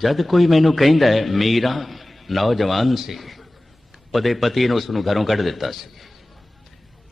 ਜਦ ਕੋਈ ਮੈਨੂੰ ਕਹਿੰਦਾ ਹੈ, ਮੀਰਾ, ਨੌਜਵਾਨ ਸੀ। ਉਹਦੇ ਪਤੀ ਨੇ ਉਸ ਨੂੰ ਘਰੋਂ ਕੱਢ ਦਿੱਤਾ ਸੀ।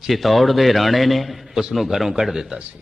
ਚਿਤੌੜ ਦੇ ਰਾਣੇ ਨੇ ਉਸ ਨੂੰ ਘਰੋਂ ਕੱਢ ਦਿੱਤਾ ਸੀ।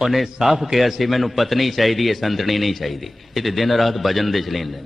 ਉਹਨੇ ਸਾਫ਼ ਕਿਹਾ ਸੀ, ਮੈਨੂੰ ਪਤਨੀ ਚਾਹੀਦੀ ਹੈ, ਸੰਤਣੀ ਨਹੀਂ ਚਾਹੀਦੀ। ਇਹ ਤੇ ਦਿਨ ਰਾਤ ਭਜਨ ਦੇ ਚ ਲੈਂਦੇ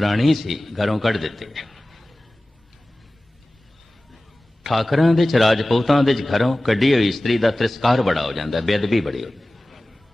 ਰਾਣੀ ਸੀ, ਘਰੋਂ ਕੱਢ ਦਿੱਤੇ। ਠਾਕਰਾਂ ਦੇ ਚ, ਰਾਜਪੂਤਾਂ ਦੇ ਚ ਘਰੋਂ ਕੱਢੀ ਹੋਈ ਇਸਤਰੀ ਦਾ ਤਿਰਸਕਾਰ ਬੜਾ ਹੋ ਜਾਂਦਾ, ਬੇਅਦਬੀ ਬੜੀ ਹੋ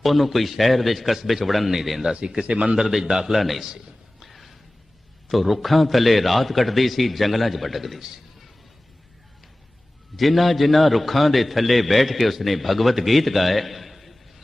ਉਹਨੂੰ ਕੋਈ ਸ਼ਹਿਰ ਦੇ ਚ, ਕਸਬੇ ਚ ਵੜਨ ਨਹੀਂ ਦਿੰਦਾ ਸੀ, ਕਿਸੇ ਮੰਦਰ ਦੇ ਚ ਦਾਖਲਾ ਨਹੀਂ ਸੀ। ਤੋ ਰੁੱਖਾਂ ਥੱਲੇ ਰਾਤ ਕੱਟਦੀ ਸੀ, ਜੰਗਲਾਂ 'ਚ ਭਟਕਦੀ ਸੀ। ਜਿਨ੍ਹਾਂ ਜਿਨ੍ਹਾਂ ਰੁੱਖਾਂ ਦੇ ਥੱਲੇ ਬੈਠ ਕੇ ਉਸਨੇ ਭਗਵਤ ਗੀਤ ਗਾਏ,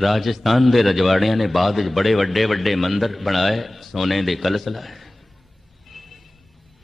ਰਾਜਸਥਾਨ ਦੇ ਰਜਵਾੜਿਆਂ ਨੇ ਬਾਅਦ ਵਿੱਚ ਬੜੇ ਵੱਡੇ ਵੱਡੇ ਮੰਦਰ ਬਣਾਏ, ਸੋਨੇ ਦੇ ਕਲਸ਼ ਲਾਏ,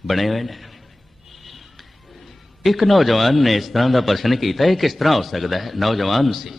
ਬਣੇ ਹੋਏ ਨੇ। ਇੱਕ ਨੌਜਵਾਨ ਨੇ ਇਸ ਤਰ੍ਹਾਂ ਦਾ ਪ੍ਰਸ਼ਨ ਕੀਤਾ, ਇਹ ਕਿਸ ਤਰ੍ਹਾਂ ਹੋ ਸਕਦਾ ਹੈ? ਨੌਜਵਾਨ ਸੀ,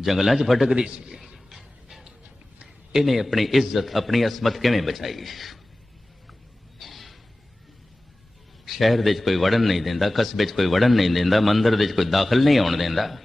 ਜੰਗਲਾਂ 'ਚ ਭਟਕਦੀ ਸੀ। ਇਹਨੇ ਆਪਣੀ ਇੱਜ਼ਤ, ਆਪਣੀ ਅਸਮਤ ਕਿਵੇਂ ਬਚਾਈ? ਸ਼ਹਿਰ ਦੇ ਵਿੱਚ ਕੋਈ ਵੜਨ ਨਹੀਂ ਦਿੰਦਾ, ਕਸਬੇ 'ਚ ਕੋਈ ਵੜਨ ਨਹੀਂ ਦਿੰਦਾ, ਮੰਦਰ ਦੇ ਵਿੱਚ ਕੋਈ ਦਾਖਲ ਨਹੀਂ ਆਉਣ ਦਿੰਦਾ।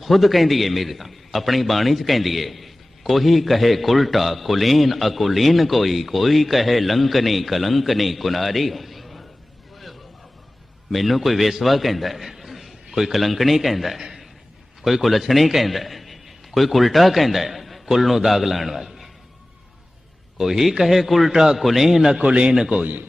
ਖੁਦ ਕਹਿੰਦੀ ਏ, ਮੇਰੀ ਤਾਂ, ਆਪਣੀ ਬਾਣੀ 'ਚ ਕਹਿੰਦੀ ਏ, ਕੋਈ ਕਹੇ ਕੁਲਟਾ ਕੁਲੀਨ, ਅਕੁਲੀਨ ਕੋਈ ਕੋਈ ਕਹੇ ਲੰਕਨੀ ਕਲੰਕਨੀ ਕੁਨਾਰੀ ਮੈਨੂੰ ਕੋਈ ਵੇਸਵਾ ਕਹਿੰਦਾ ਹੈ, ਕੋਈ ਕਲੰਕਣੀ ਕਹਿੰਦਾ ਹੈ, ਕੋਈ ਕੁਲਛਣੀ ਕਹਿੰਦਾ ਹੈ, ਕੋਈ ਕੁਲਟਾ ਕਹਿੰਦਾ ਹੈ, ਕੁਲ ਨੂੰ ਦਾਗ ਲਾਣ ਵਾਲੀ। ਕੋਈ ਕਹੇ ਕੁਲਟਾ ਕੁਲੇ ਅਕੁਲੀਨ ਕੋਈ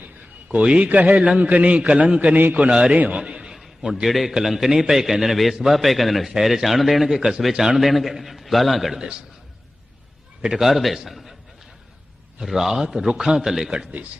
ਕੋਈ ਕਹੇ ਲੰਕਨੀ ਕਲੰਕਨੀ ਕੁਨਾਰੇ ਹੋ ਹੁਣ ਜਿਹੜੇ ਕਲੰਕਨੀ ਪਏ ਕਹਿੰਦੇ ਨੇ, ਵੇਸਵਾ ਪਏ ਕਹਿੰਦੇ ਨੇ, ਸ਼ਹਿਰ ਚ ਆਣ ਦੇਣਗੇ, ਕਸਬੇ ਚ ਆਣ ਦੇਣਗੇ, ਗਾਲਾਂ ਕੱਢਦੇ ਸਨ, ਫਟਕਾਰਦੇ ਸਨ। ਰਾਤ ਰੁੱਖਾਂ ਤਲੇ ਕੱਟਦੀ ਸੀ।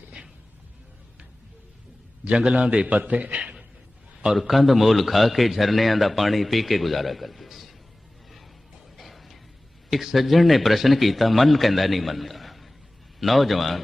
ਜੰਗਲਾਂ ਦੇ ਪੱਤੇ ਔਰ ਕੰਧ ਮੋਲ ਖਾ ਕੇ ਝਰਨਿਆਂ ਦਾ ਪਾਣੀ ਪੀ ਕੇ ਗੁਜ਼ਾਰਾ ਕਰਦੀ ਸੀ। ਇੱਕ ਸੱਜਣ ਨੇ ਪ੍ਰਸ਼ਨ ਕੀਤਾ, ਮਨ ਕਹਿੰਦਾ ਨਹੀਂ ਮੰਨਦਾ। ਨੌਜਵਾਨ,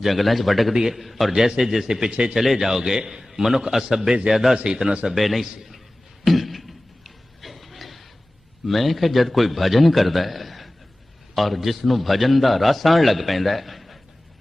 ਜੰਗਲਾਂ 'ਚ ਭਟਕਦੀ ਹੈ ਔਰ ਜੈਸੇ ਜੈਸੇ ਪਿੱਛੇ ਚਲੇ ਜਾਓਗੇ, ਮਨੁੱਖ ਅਸਭ्य ਜ਼ਿਆਦਾ ਸੀ, ਇਤਨਾ ਸਭ्य ਨਹੀਂ ਸੀ। ਮੈਂ ਕਿਹਾ, ਜਦ ਕੋਈ ਭਜਨ ਕਰਦਾ ਹੈ ਔਰ ਜਿਸ ਨੂੰ ਭਜਨ ਦਾ ਰਸ ਆਉਣ ਲੱਗ ਪੈਂਦਾ ਹੈ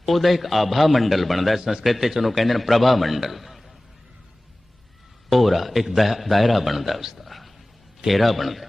ਉਹਦਾ ਇੱਕ ਆਭਾ ਮੰਡਲ ਬਣਦਾ ਸੰਸਕ੍ਰਿਤ ਵਿੱਚ ਉਹਨੂੰ ਕਹਿੰਦੇ ਨੇ ਪ੍ਰਭਾ ਮੰਡਲ। ਔਰਾ ਇੱਕ ਦਾ- ਦਾਇਰਾ ਬਣਦਾ ਉਸ ਦਾ, ਘੇਰਾ ਬਣਦਾ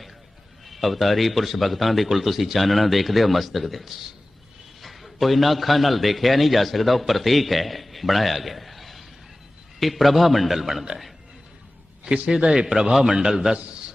ਅਵਤਾਰੀ ਪੁਰਸ਼ ਭਗਤਾਂ ਦੇ ਕੋਲ ਤੁਸੀਂ ਚਾਨਣਾ ਦੇਖਦੇ ਹੋ, ਮਸਤਕ ਦੇ ਵਿੱਚ। ਉਹ ਇਹਨਾਂ ਅੱਖਾਂ ਨਾਲ ਦੇਖਿਆ ਨਹੀਂ ਜਾ ਸਕਦਾ, ਉਹ ਪ੍ਰਤੀਕ ਹੈ, ਬਣਾਇਆ ਗਿਆ ਇਹ ਪ੍ਰਭਾ ਮੰਡਲ ਬਣਦਾ ਹੈ। ਕਿਸੇ ਦਾ ਇਹ ਪ੍ਰਭਾ ਮੰਡਲ 10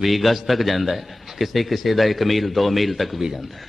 20 ਗਜ਼ ਤੱਕ ਜਾਂਦਾ ਹੈ, ਕਿਸੇ ਕਿਸੇ ਦਾ 1 ਮੀਲ 2 ਮੀਲ ਤੱਕ ਵੀ ਜਾਂਦਾ ਹੈ,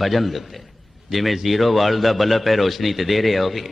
ਭਜਨ ਦੇ ਉੱਤੇ। ਜਿਵੇਂ ਜ਼ੀਰੋ ਵਾਲ ਦਾ ਬਲਬ ਹੈ, ਰੋਸ਼ਨੀ ਤੇ ਦੇ ਰਿਹਾ ਉਹ ਵੀ।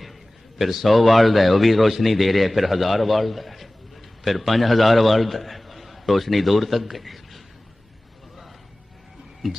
ਫਿਰ 100 ਵਾਲ ਦਾ ਉਹ ਵੀ ਰੋਸ਼ਨੀ ਦੇ ਰਿਹਾ ਫਿਰ 1000 ਵਾਲ ਦਾ ਫਿਰ 5000 ਵਾਲ ਦਾ ਰੋਸ਼ਨੀ ਦੂਰ ਤੱਕ ਗਈ।